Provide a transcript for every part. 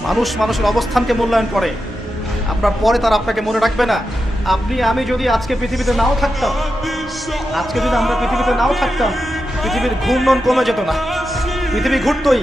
মানুষ মানুষের অবস্থানকে মূল্যায়ন করে। আপনার পরে তার আপনাকে মনে রাখবে না। আপনি, আমি যদি আজকে পৃথিবীতে নাও থাকতাম, আজকে যদি আমরা পৃথিবীতে নাও থাকতাম, পৃথিবীর ঘূর্ণন কমে যেত না। পৃথিবী ঘুরতই,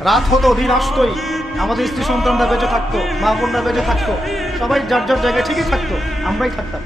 রাত হতো দিন আসতোই। আমাদের স্ত্রী সন্তানরা বেঁচে থাকতো, মা বোনরা বেঁচে থাকতো। সবাই যার যার জায়গায় ঠিকই থাকতো, আমরাই থাকতাম।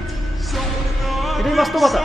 এটাই বাস্তবতা।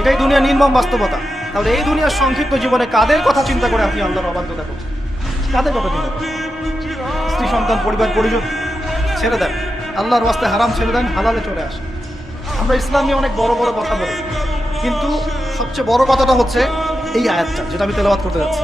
এটাই দুনিয়া নির্মম বাস্তবতা। তাহলে এই দুনিয়ার সংক্ষিপ্ত জীবনে কাদের কথা চিন্তা করে আপনি আল্লাহর অবাধ্যতা করছেন? কাদের কথা চিন্তা স্ত্রী, সন্তান, পরিবার, পরিজন, ছেড়ে দেন। আল্লাহর ওয়াস্তে হারাম ছেড়ে দেন, হালালে চলে আসে আমরা ইসলাম নিয়ে অনেক বড় বড় কথা বলি। কিন্তু সবচেয়ে বড় কথাটা হচ্ছে এই আয়াতটা, যেটা আমি তেলাওয়াত করতে যাচ্ছি।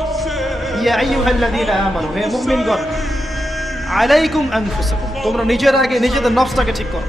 তোমরা নিজের আগে নিজেদের নফসটাকে ঠিক করো।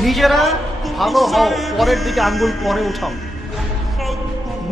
নিজেরা ভালো হও, পরের দিকে আঙ্গুল পরে উঠাও।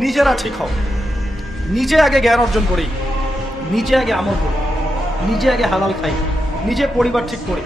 নিজেরা ঠিক হও। নিজে আগে জ্ঞান অর্জন করি। নিজে আগে আমল করি, নিজে আগে হালাল খাই, নিজে পরিবার ঠিক করি,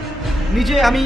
নিজে আমি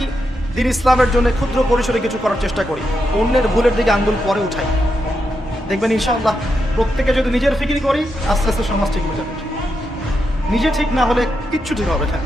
দিন ইসলামের জন্য ক্ষুদ্র পরিসরে কিছু করার চেষ্টা করি, অন্যের ভুলের দিকে আঙ্গুল পরে উঠাই। দেখবেন ইনশাআল্লাহ, প্রত্যেকে যদি নিজের ফিকিরি করি, আস্তে আস্তে সমাজ ঠিক হয়ে যাবে। নিজে ঠিক না হলে কিচ্ছু ঠিক হবে না।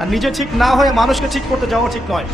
আর নিজে ঠিক না হয়ে মানুষকে ঠিক করতে যাওয়া ঠিক নয়।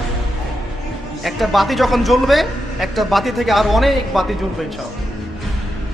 একটা বাতি যখন জ্বলবে, একটা বাতি থেকে আর অনেক বাতি জ্বলবে ইনশাআল্লাহ।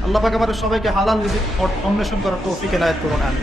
আল্লাহ পাক আমাদের সবাইকে হালাল রিজিক অন্বেষণ করার তৌফিক এনায়েত করুন আমি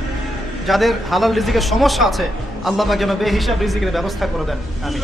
যাদের হালাল রিজিকের সমস্যা আছে, আল্লাহ পাক যেন বেহিসাব রিজিকের ব্যবস্থা করে দেন আমি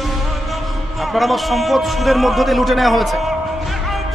আপনার আমার সম্পদ সুদের মধ্য দিয়ে লুটে নেওয়া হয়েছে।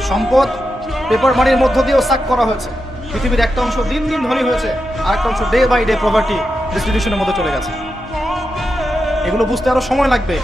সম্পদ পেপার মানির মধ্য দিয়েও সাক করা হয়েছে। পৃথিবীর একটা অংশ দিন দিন ধনী হয়েছে আর একটা অংশ ডে বাই ডে প্রপার্টি ডিস্ট্রিবিউশনের মধ্যে চলে গেছে। এগুলো বুঝতে আরও সময় লাগবে।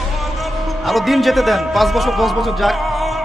আরও দিন যেতে দেন, পাঁচ বছর, দশ বছর যাক,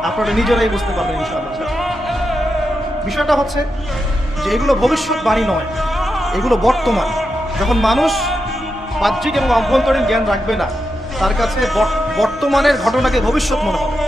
আপনারা নিজেরাই বুঝতে পারবেন, ইনশাআল্লাহ। বিষয়টা হচ্ছে যে এগুলো ভবিষ্যৎবাণী নয়, এগুলো বর্তমান। যখন মানুষ বাহ্যিক এবং অভ্যন্তরীণ জ্ঞান রাখবে না, তার কাছে বর- বর্তমানের ঘটনাকে ভবিষ্যৎ মনে হবে।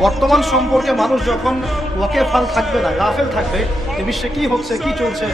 বর্তমান সম্পর্কে মানুষ যখন ওয়াকেফাল থাকবে না, গাফেল থাকবে যে বিশ্বে কী হচ্ছে, কি চলছে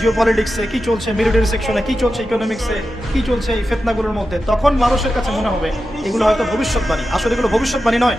জিও পলিটিক্সে কি চলছে মিলিটারি সেকশনে কী চলছে ইকোনমিক্সে কী চলছে এই ফেতনাগুলোর মধ্যে, তখন মানুষের কাছে মনে হবে এগুলো হয়তো ভবিষ্যৎবাণী। আসলে এগুলো ভবিষ্যৎবাণী নয়,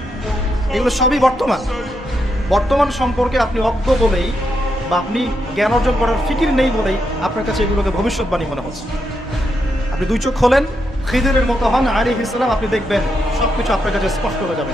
এগুলো সবই বর্তমান। বর্তমান সম্পর্কে আপনি অজ্ঞ বলেই বা আপনি জ্ঞান অর্জন করার ফিকির নেই বলেই আপনার কাছে এগুলোকে ভবিষ্যৎবাণী মনে হচ্ছে। আপনি দুই চোখ খোলেন, খিদিরের মতো হন আরিফ ইসলাম আপনি দেখবেন সব কিছু আপনার কাছে স্পষ্ট হয়ে যাবে।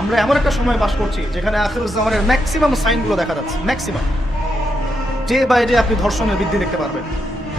আমরা এমন একটা সময় বাস করছি যেখানে আখিরুজ্জামানের ম্যাক্সিমাম সাইনগুলো দেখা যাচ্ছে ম্যাক্সিমাম ডে বাই ডে আপনি ধর্ষণের বৃদ্ধি দেখতে পারবেন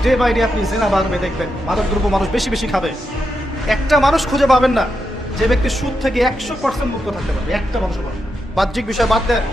ডে বাই ডে আপনি জেনা বাড়বে দেখবেন মাদক দ্রব্য মানুষ বেশি বেশি খাবে। একটা মানুষ খুঁজে পাবেন না, যে ব্যক্তি সুদ থেকে একশো পার্সেন্ট মুক্ত থাকতে পারবে, একটা মানুষ পাবে বাহ্যিক বিষয় বাদ দেন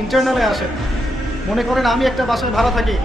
ইন্টারনালে আসেন মনে করেন আমি একটা বাসায় ভাড়া থাকি।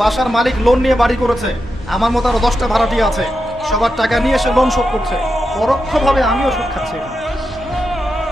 বাসার মালিক লোন নিয়ে বাড়ি করেছে। আমার মতো আরও দশটা ভাড়াটি আছে। সবার টাকা নিয়ে এসে লোন শোধ করছে। পরোক্ষভাবে আমিও সুদ খাচ্ছি।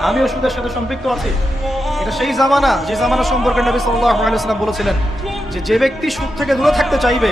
আমিও সুদের সাথে সম্পৃক্ত আছি। এটা সেই জামানা, যে জামানা সম্পর্কে নবী আলাইহি বলেছিলেন যে যে ব্যক্তি সুদ থেকে দূরে থাকতে চাইবে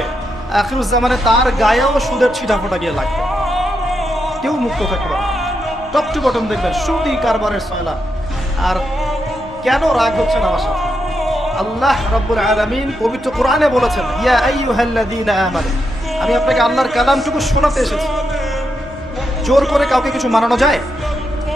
আখিরুজ জামানে তার গায়েও সুদের ছিটা ফোটা গিয়ে লাগবে। কেউ মুক্ত থাকবে টপ টু বটম দেখবেন সুদি কারবারের সয়লা। আর কেন রাগ হচ্ছে না আমার সাথে? আল্লাহ রাব্বুল আলামিন পবিত্র কোরআনে বলেছেন আমি আপনাকে আল্লাহর কালামটুকু শোনাতে এসেছি। জোর করে কাউকে কিছু মানানো যায়?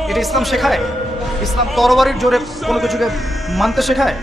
এটা ইসলাম শেখায়? ইসলাম তরবারির জোরে কোনো কিছুকে মানতে শেখায়?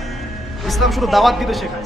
ইসলাম শুধু দাওয়াত দিতে শেখায়?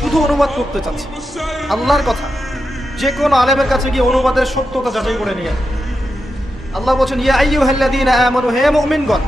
শুধু অনুবাদ করতে চাচ্ছি। আল্লাহর কথা। যে কোনো আলেমের কাছে গিয়ে অনুবাদের সত্যতা যাচাই করে নিয়ে। আল্লাহ বলছেন, ইয়া আইয়ুহাল্লাযীনা আমানু, হে মুমিনগণ,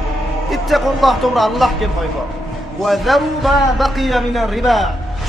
ইত্তাকুল্লাহ, তোমরা আল্লাহকে ভয় করো। ওয়া যারু মা বাকিয়া মিনার রিবা,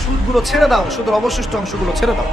সুদগুলো ছেড়ে দাও, সুদের অবশিষ্ট অংশগুলো ছেড়ে দাও।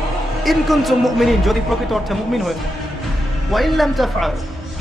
ইন কুনতুম মুমিনিন, যদি প্রকৃত অর্থে মুমিন হয়ে ওয়া ইন লাম তাফআল,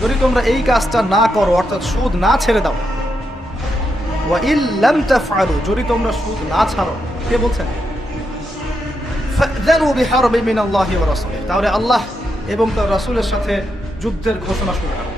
যদি তোমরা এই কাজটা না করো, অর্থাৎ সুদ না ছেড়ে দাও। ওয়া ইন লাম তাফআলু, যদি তোমরা সুদ না ছাড়ো, কে বলছেন? ফাযানু বিহারবি মিনাল্লাহি ওয়া রাসূলিহি। তাহলে আল্লাহ এবং তার রাসূলের সাথে যুদ্ধের ঘোষণা শুরু করো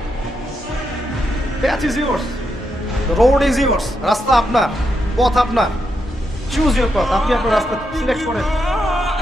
path is yours road is yours রাস্তা আপনার, পথ আপনার। চুজ ইউর পথ আপনি আপনার রাস্তা সিলেক্ট করেন।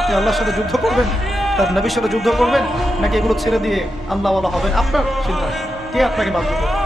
আপনি আল্লাহর সাথে যুদ্ধ করবেন, তার নবীর সাথে যুদ্ধ করবেন, নাকি এগুলো ছেড়ে দিয়ে আল্লাহওয়ালা হবেন? আপনার চিন্তা। কে আপনাকে বাধ্য করবে?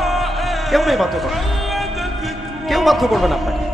কেউ নেই বাধ্য করবে। কেউ বাধ্য করবেন আপনাকে।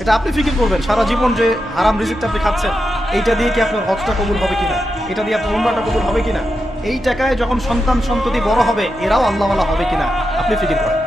এটা আপনি ফিকির করবেন। সারা জীবন যে হারাম রিজিকটা আপনি খাচ্ছেন, এইটা দিয়ে কি আপনার হজটা কবুল হবে কিনা? এটা দিয়ে আপনার উমরাটা কবুল হবে কিনা? এই টাকায় যখন সন্তান সন্ততি বড় হবে, এরাও আল্লাহওয়ালা হবে কিনা? আপনি ফিকির করেন।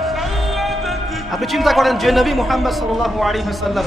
আপনি চিন্তা করেন যে নবী মোহাম্মদ সাল্লাল্লাহু আলাইহি ওয়াসাল্লাম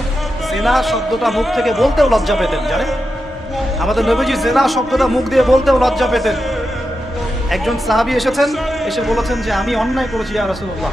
জেনা শব্দটা মুখ থেকে বলতেও লজ্জা পেতেন, জানেন? আমাদের নবীজি জেনা শব্দটা মুখ দিয়ে বলতেও লজ্জা পেতেন। একজন সাহাবী এসেছেন, এসে বলেছেন যে, আমি অন্যায় করেছি, ইয়া রসুল্লাহ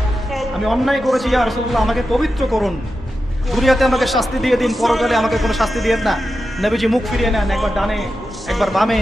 আমি অন্যায় করেছি, ইয়া রসুল্লাহ আমাকে পবিত্র করুন। দুনিয়াতে আমাকে শাস্তি দিয়ে দিন, পরকালে আমাকে কোনো শাস্তি দিয়ে না। নবীজি মুখ ফিরিয়ে নেন, একবার ডানে, একবার বামে।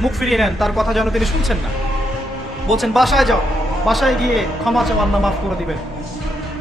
মুখ ফিরিয়ে নেন, তার কথা যেন তিনি শুনছেন না। বলছেন, বাসায় যাও। বাসায় গিয়ে ক্ষমা চাও আল্লাহ মাফ করে দিবেন।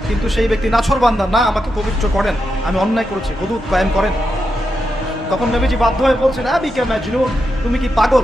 কিন্তু সেই ব্যক্তি নাছর বান্দা না, আমাকে পবিত্র করেন। আমি অন্যায় করেছি, হদুদ কায়েম করেন। তখন নবীজি বাধ্য হয়ে বলছেন, আবি কে ম্যাজনুন তুমি কি পাগল?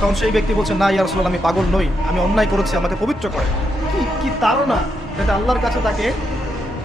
তখন সেই ব্যক্তি বলছে না ইয়ার আমি পাগল নই। আমি অন্যায় করেছি, আমাকে পবিত্র করে কি কি তাড়না! যাতে আল্লাহর কাছে তাকে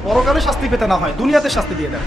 পরকালে শাস্তি পেতে না হয়, দুনিয়াতে শাস্তি দিয়ে দেন।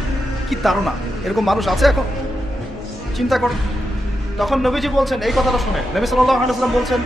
কি তাড়না! এরকম মানুষ আছে এখন? চিন্তা করুন। তখন নবীজি বলছেন, এই কথাটা শুনে নবী সাল্লাম বলছেন,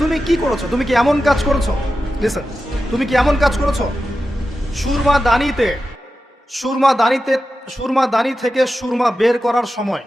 তুমি কি করেছ? তুমি কি এমন কাজ করেছ? লিসেন তুমি কি এমন কাজ করেছ? সুরমা দানিতে সুরমা দানিতে, সুরমা দানি থেকে সুরমা বের করার সময়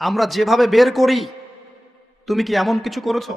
আমরা যেভাবে বের করি, তুমি কি এমন কিছু করেছ?